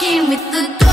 Walking with the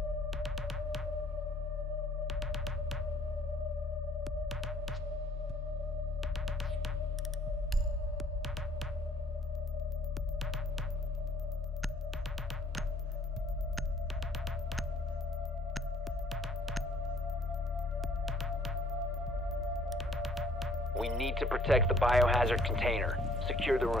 We need to protect the biohazard container. Secure the room.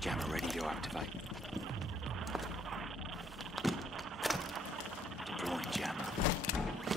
Jammer ready to activate. Deploying jammer.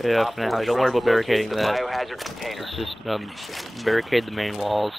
Yeah, Op for now. Don't worry about barricading the that. biohazard container. Let's just um, barricade the main walls.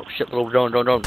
Oh shit, little drone, drone, drone.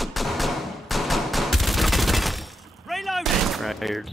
Reloading! Right here.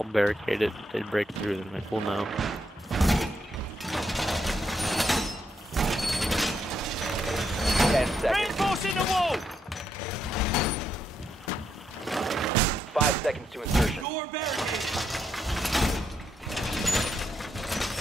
I'll barricade it. If they break through, then we'll know. Ten seconds. Reinforcing the wall! Five seconds to insertion.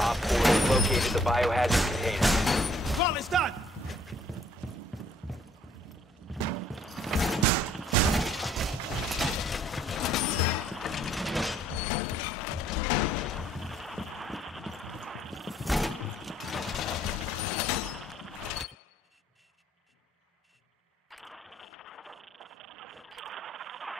Op 4 has located the biohazard container. Well, it's done!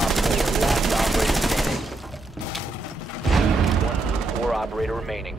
Op 4, last operator standing. One four operator remaining.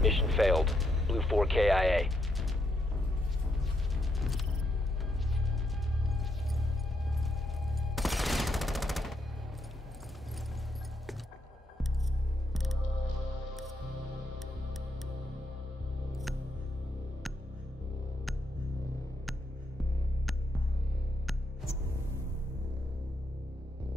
Mission failed. Blue 4 KIA.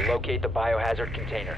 To locate the biohazard container.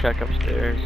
Check upstairs.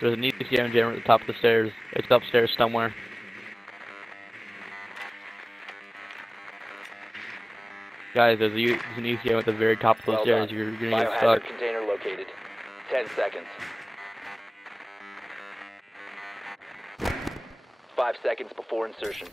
There's an ECM jammer at the top of the stairs. It's upstairs somewhere. Guys, there's, a, there's an ECM at the very top of the Well stairs. done. You're, you're gonna get Biohazard stuck. container located. Ten seconds. Five seconds before insertion.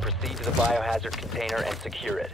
Proceed to the biohazard container and secure it.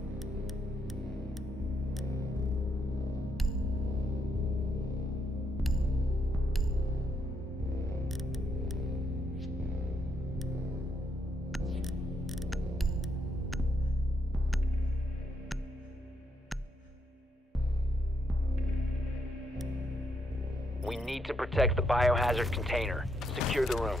We need to protect the biohazard container. Secure the room.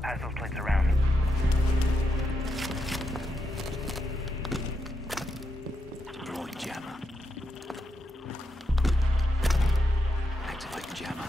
Pass those plates around. Throwing jammer. Activate jammer.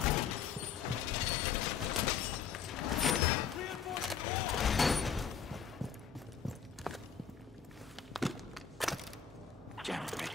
Jammer ready.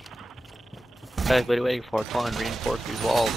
Guys, what are you waiting for? Come on, reinforce these walls.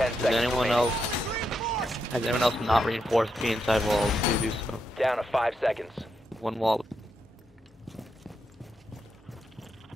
Ten Does seconds anyone else has anyone else not reinforced the inside walls? Please do so. Down to five seconds. One wall.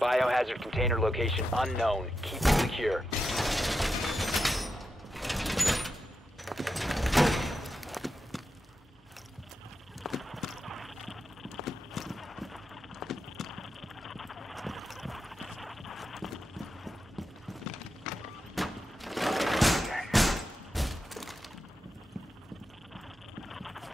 Biohazard container location unknown. Keep it secure.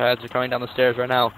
Guys, they're coming down the stairs right now.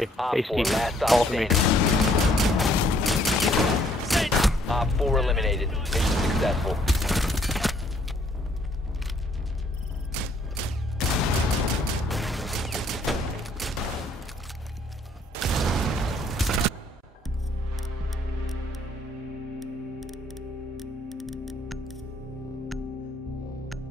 Hey, Op hey 4, Steve, last call to me. standing. Op 4 eliminated. Mission successful.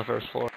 The first floor.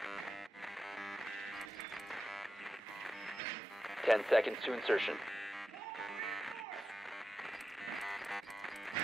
10 seconds to insertion.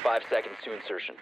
5 seconds to insertion.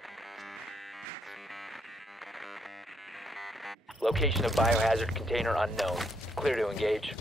Location of biohazard container unknown. Clear to engage.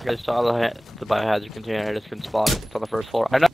You guys saw the the biohazard container. I just couldn't spot it. It's on the first floor. I know.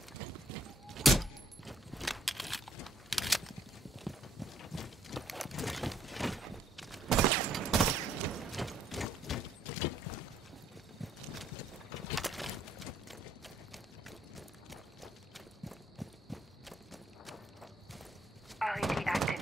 RED active.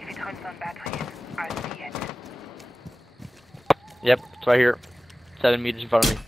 If it runs on batteries, I'll see it. Yep, it's right here. Seven meters in front of me.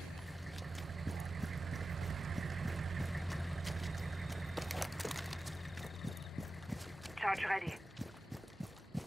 Charge ready.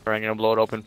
Alright, I'm gonna blow it open.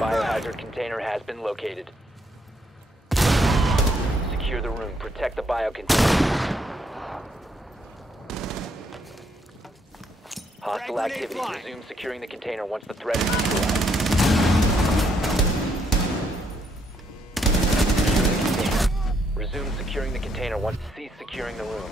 Biohazard container has been located. Secure the room. Protect the bio Hostile activity. Resume securing the container once the threat is neutralized. Resume securing the container once cease securing the room.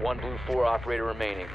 One Blue 4 operator remaining.